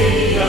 see